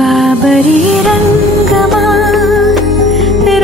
बाबरी रंगमा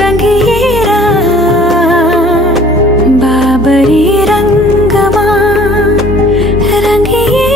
रंगिए बाबरी रंगमा रंगिए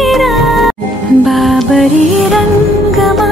बाबरी रंगमा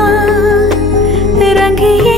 रंगिए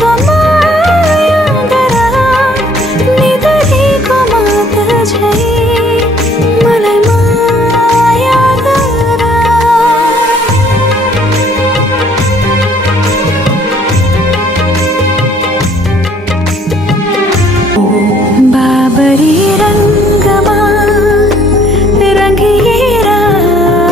cho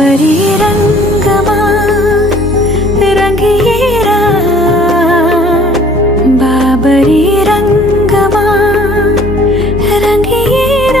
बाबरी रङ्गमा रङ्गिएर बाबरी रङ्गमा रङ्गिएर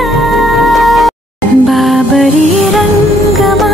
बाबरी रङ्गमा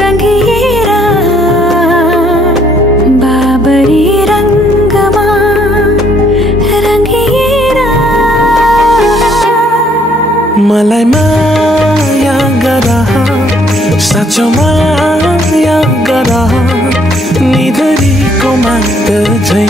रङ्गिएर बाबरी रङ्गमा रङ्गिएर मलाई माया गर साँचो माया गर निधरीको मात झै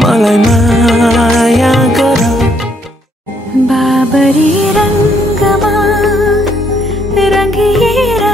मलाई माया गर। बाबरी रङ्गमा रङ्गिएर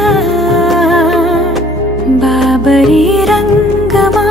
बाबरी रङ्गमा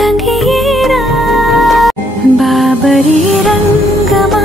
रङ्गिएर बाबरी रङ्गमा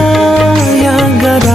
माया गर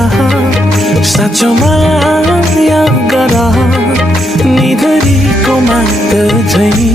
साँचो माया गर निधरीको मात झै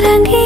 Berangi